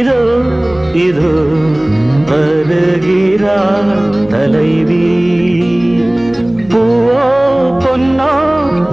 இதோ இதோ வருகிறாள் தலைவி. பூவோ பொன்னோ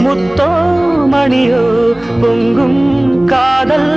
முத்தோ மணியோ பொங்கும் காதல்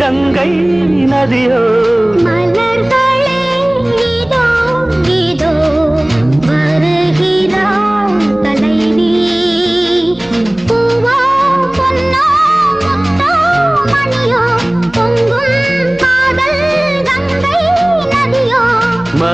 கங்கை நதியோ.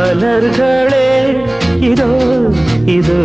மலர்களே இதோ இதோ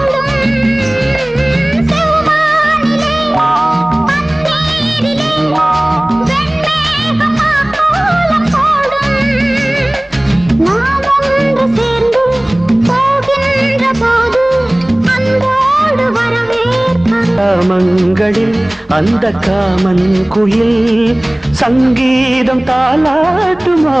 கண்களில் அந்த காமன் குயில் சங்கீதம் தாளாட்டுமோ?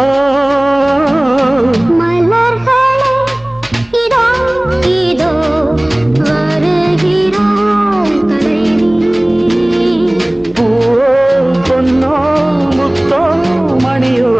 மணியோ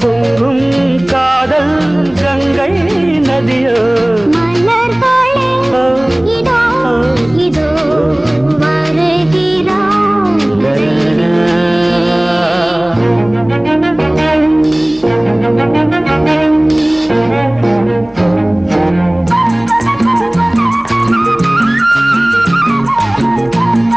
பொங்கும் காதல் கங்கை நதியோ.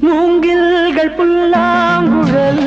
மூங்கில்கள் புல்லாங்குழல்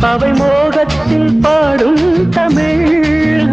அவை மோகத்தில் பாடும் தமிழ்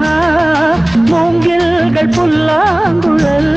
மூங்கில்கள் புல்லாங்குழல்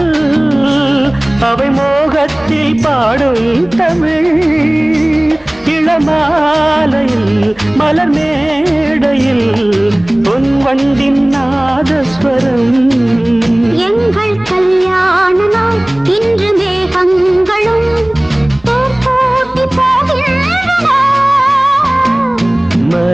அவை மோகத்தில் பாடும் தமிழ். இளமாலையில் மலர் மேடையில் பொன் வண்டின் நாதஸ்வரம்.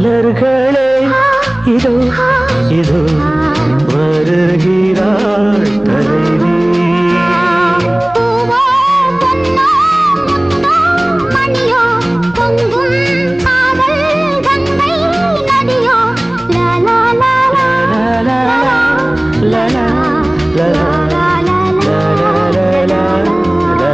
மலர்களே இதோ இதோ வருகிறாள் தலைவி பூவோ பொன்னோ முத்தோ